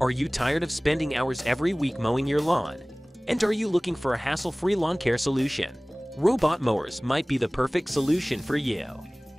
Are you tired of spending hours every week mowing your lawn? And are you looking for a hassle-free lawn care solution? Robot mowers might be the perfect solution for you.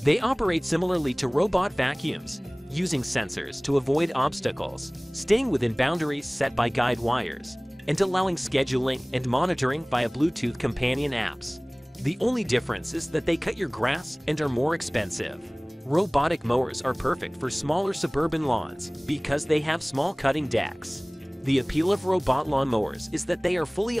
They operate similarly to robot vacuums, using sensors to avoid obstacles, staying within boundaries set by guide wires, and allowing scheduling and monitoring via Bluetooth companion apps. The only difference is that they cut your grass and are more expensive. Robotic mowers are perfect for smaller suburban lawns because they have small cutting decks. The appeal of robot lawn mowers is that they are fully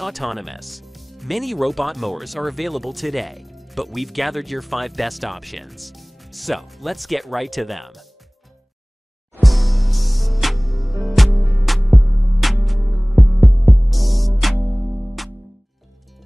autonomous. Many robot mowers are available today, but we've gathered your five best options. So let's get right to them.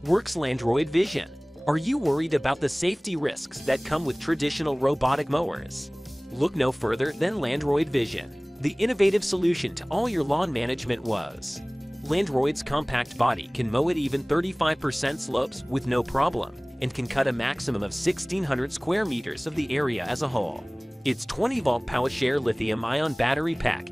Worx Landroid Vision. Are you worried about the safety risks that come with traditional robotic mowers? Look no further than Landroid Vision, the innovative solution to all your lawn management woes. Landroid's compact body can mow at even 35% slopes with no problem and can cut a maximum of 1600 square meters of the area as a whole. Its 20-volt PowerShare lithium-ion battery pack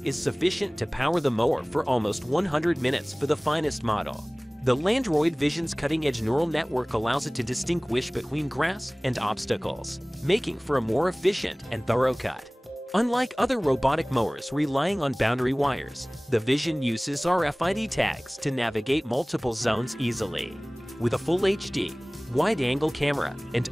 is sufficient to power the mower for almost 100 minutes for the finest model. The Landroid Vision's cutting-edge neural network allows it to distinguish between grass and obstacles, making for a more efficient and thorough cut. Unlike other robotic mowers relying on boundary wires, the Vision uses RFID tags to navigate multiple zones easily. With a full HD, wide-angle camera, and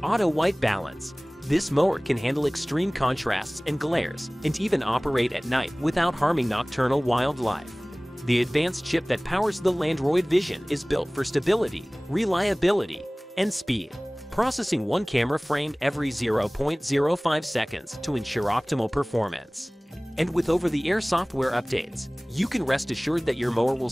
auto-white balance, this mower can handle extreme contrasts and glares and even operate at night without harming nocturnal wildlife. The advanced chip that powers the Landroid Vision is built for stability, reliability, and speed, processing one camera frame every 0.05 seconds to ensure optimal performance. And with over-the-air software updates, you can rest assured that your mower will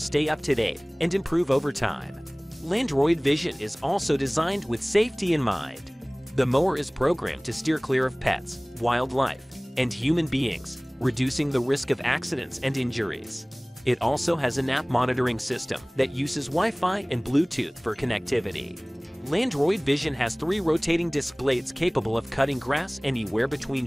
stay up to date and improve over time. Landroid Vision is also designed with safety in mind. The mower is programmed to steer clear of pets, wildlife, and human beings, reducing the risk of accidents and injuries. It also has an app monitoring system that uses Wi-Fi and Bluetooth for connectivity. Landroid Vision has three rotating disc blades capable of cutting grass anywhere between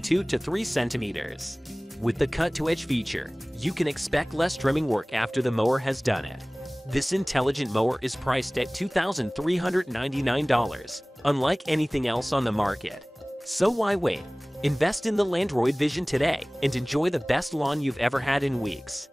2 to 3 centimeters. With the cut-to-edge feature, you can expect less trimming work after the mower has done it. This intelligent mower is priced at $2,399, unlike anything else on the market. So why wait? Invest in the Landroid Vision today and enjoy the best lawn you've ever had in weeks.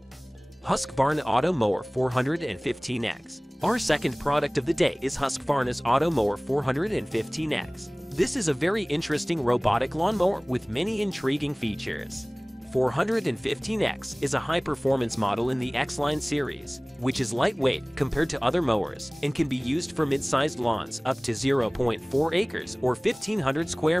Husqvarna Automower 415X. Our second product of the day is Husqvarna's Automower 415X. This is a very interesting robotic lawnmower with many intriguing features. 415X is a high-performance model in the X-Line series, which is lightweight compared to other mowers and can be used for mid-sized lawns up to 0.4 acres or 1,500 square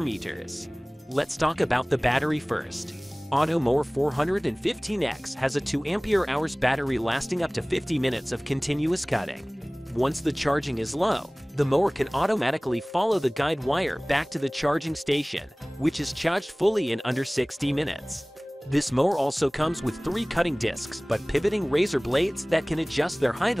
meters. Let's talk about the battery first. Automower 415X has a 2 ampere hours battery lasting up to 50 minutes of continuous cutting. Once the charging is low, the mower can automatically follow the guide wire back to the charging station, which is charged fully in under 60 minutes. This mower also comes with three cutting discs but pivoting razor blades that can adjust their height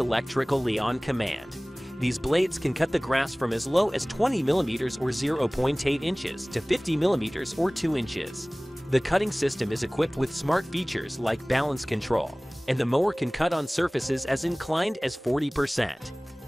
electrically on command. These blades can cut the grass from as low as 20 millimeters or 0.8 inches to 50 millimeters or 2 inches. The cutting system is equipped with smart features like balance control, and the mower can cut on surfaces as inclined as 40%.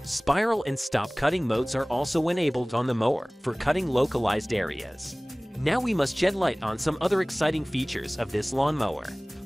Spiral and stop cutting modes are also enabled on the mower for cutting localized areas. Now we must shed light on some other exciting features of this lawnmower.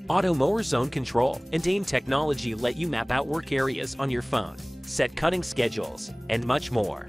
Automower Zone Control and AIM technology let you map out work areas on your phone, set cutting schedules, and much more.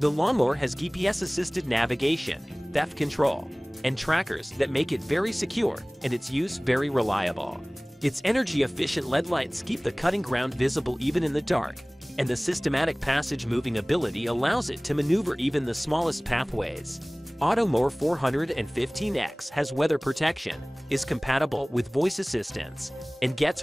The lawnmower has GPS-assisted navigation, theft control, and trackers that make it very secure and its use very reliable. Its energy-efficient LED lights keep the cutting ground visible even in the dark, and the systematic passage moving ability allows it to maneuver even the smallest pathways. Automower 415X has weather protection, is compatible with voice assistance, and gets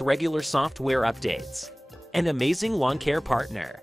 regular software updates. An amazing lawn care partner.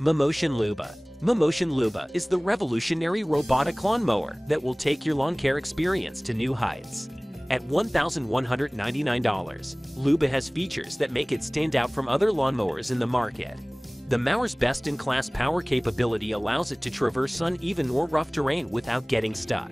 Mammotion Luba Mammotion Luba is the revolutionary robotic lawnmower that will take your lawn care experience to new heights. At $1,199, Luba has features that make it stand out from other lawnmowers in the market. The mower's best-in-class power capability allows it to traverse uneven or rough terrain without getting stuck.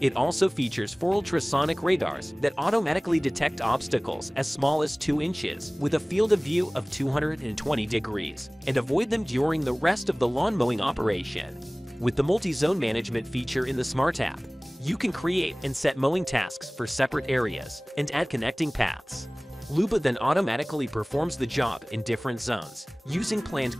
It also features four ultrasonic radars that automatically detect obstacles as small as 2 inches with a field of view of 220 degrees and avoid them during the rest of the lawn mowing operation. With the multi-zone management feature in the Smart app, you can create and set mowing tasks for separate areas and add connecting paths. Luba then automatically performs the job in different zones, using planned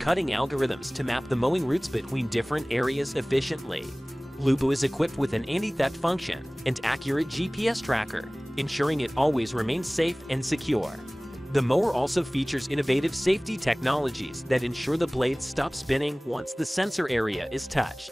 cutting algorithms to map the mowing routes between different areas efficiently. Luba is equipped with an anti-theft function and accurate GPS tracker, ensuring it always remains safe and secure. The mower also features innovative safety technologies that ensure the blades stop spinning once the sensor area is touched.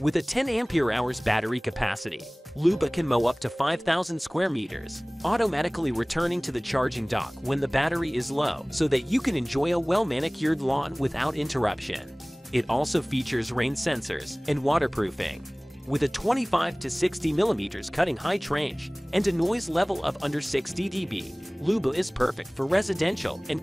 With a 10 ampere hours battery capacity, Luba can mow up to 5,000 square meters, automatically returning to the charging dock when the battery is low so that you can enjoy a well-manicured lawn without interruption. It also features rain sensors and waterproofing. With a 25 to 60 millimeters cutting height range and a noise level of under 60 dB, Luba is perfect for residential and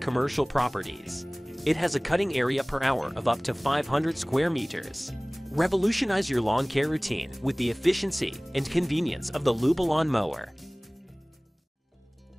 commercial properties. It has a cutting area per hour of up to 500 square meters. Revolutionize your lawn care routine with the efficiency and convenience of the Luba Lawn Mower.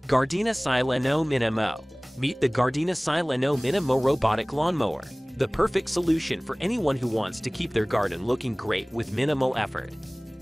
Gardena Sileno Minimo Meet the Gardena Sileno Minimo Robotic Lawnmower, the perfect solution for anyone who wants to keep their garden looking great with minimal effort.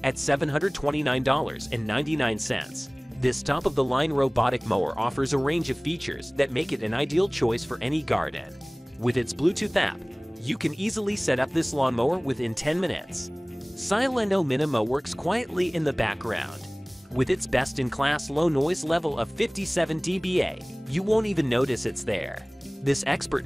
At $729.99, this top-of-the-line robotic mower offers a range of features that make it an ideal choice for any garden. With its Bluetooth app, you can easily set up this lawnmower within 10 minutes. Sileno Minimo works quietly in the background. With its best-in-class low noise level of 57 dBA, you won't even notice it's there. This expert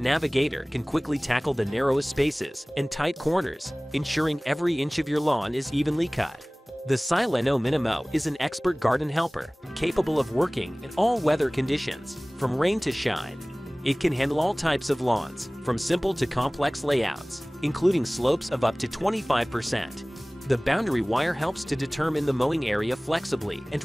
navigator can quickly tackle the narrowest spaces and tight corners, ensuring every inch of your lawn is evenly cut. The Sileno Minimo is an expert garden helper, capable of working in all weather conditions, from rain to shine, it can handle all types of lawns, from simple to complex layouts, including slopes of up to 25%. The boundary wire helps to determine the mowing area flexibly and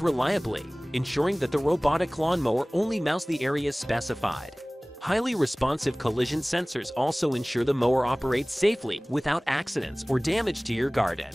reliably, ensuring that the robotic lawnmower only mows the areas specified. Highly responsive collision sensors also ensure the mower operates safely without accidents or damage to your garden.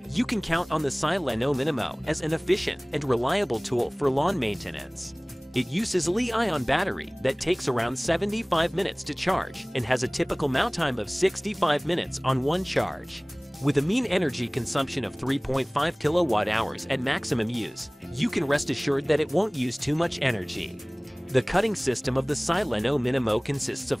You can count on the Sileno Minimo as an efficient and reliable tool for lawn maintenance. It uses a Li-ion battery that takes around 75 minutes to charge and has a typical mount time of 65 minutes on one charge. With a mean energy consumption of 3.5 kilowatt hours at maximum use, you can rest assured that it won't use too much energy. The cutting system of the Sileno Minimo consists of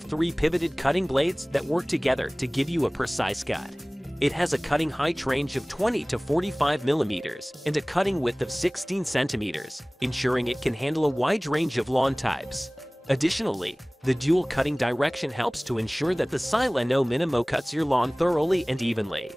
three pivoted cutting blades that work together to give you a precise cut. It has a cutting height range of 20 to 45 millimeters and a cutting width of 16 centimeters, ensuring it can handle a wide range of lawn types. Additionally, the dual cutting direction helps to ensure that the Sileno Minimo cuts your lawn thoroughly and evenly.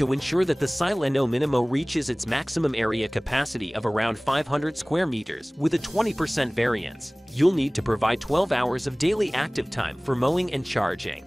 To ensure that the Sileno Minimo reaches its maximum area capacity of around 500 square meters with a 20% variance, you'll need to provide 12 hours of daily active time for mowing and charging.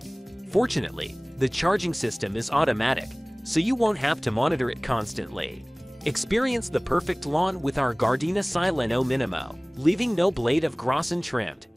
Fortunately, the charging system is automatic, so you won't have to monitor it constantly. Experience the perfect lawn with our Gardena Sileno Minimo, leaving no blade of grass untrimmed.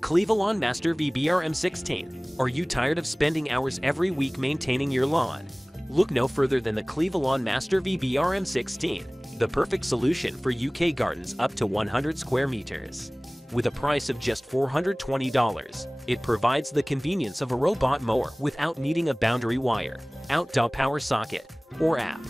Cleva LawnMaster VBR M16. Are you tired of spending hours every week maintaining your lawn? Look no further than the Cleva LawnMaster VBR M16, the perfect solution for UK gardens up to 100 square meters. With a price of just $420, it provides the convenience of a robot mower without needing a boundary wire, outdoor power socket, or app.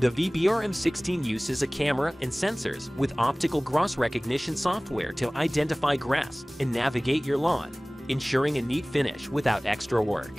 The VBR M16 uses a camera and sensors with optical grass recognition software to identify grass and navigate your lawn, ensuring a neat finish without extra work.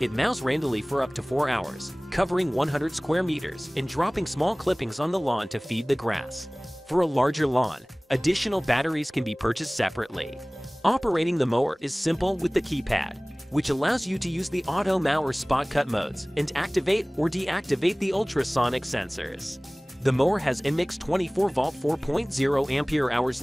It mows randomly for up to 4 hours, covering 100 square meters and dropping small clippings on the lawn to feed the grass. For a larger lawn, additional batteries can be purchased separately. Operating the mower is simple with the keypad, which allows you to use the auto mower spot cut modes and activate or deactivate the ultrasonic sensors. The mower has a mixed 24-volt 4.0 ampere hours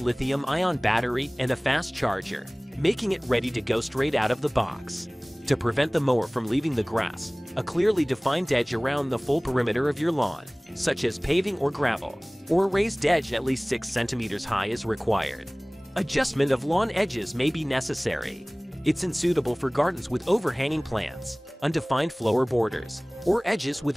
lithium-ion battery and a fast charger, making it ready to go straight out of the box. To prevent the mower from leaving the grass, a clearly defined edge around the full perimeter of your lawn, such as paving or gravel, or a raised edge at least 6 centimeters high is required. Adjustment of lawn edges may be necessary. It's unsuitable for gardens with overhanging plants, undefined flower borders, or edges with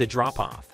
a drop-off.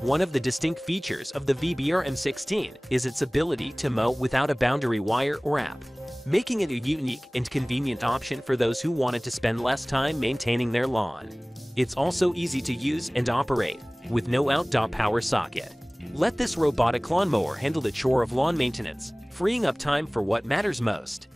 One of the distinct features of the VBR M16 is its ability to mow without a boundary wire or app, making it a unique and convenient option for those who wanted to spend less time maintaining their lawn. It's also easy to use and operate, with no outdoor power socket. Let this robotic lawnmower handle the chore of lawn maintenance, freeing up time for what matters most.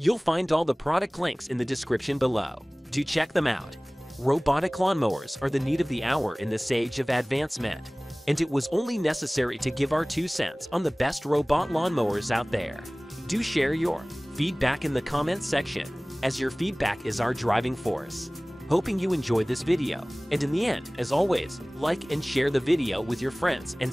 You'll find all the product links in the description below. Do check them out. Robotic lawnmowers are the need of the hour in this age of advancement, and it was only necessary to give our two cents on the best robot lawnmowers out there. Do share your feedback in the comments section, as your feedback is our driving force. Hoping you enjoyed this video, and in the end, as always, like and share the video with your friends and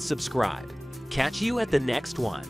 subscribe. Catch you at the next one.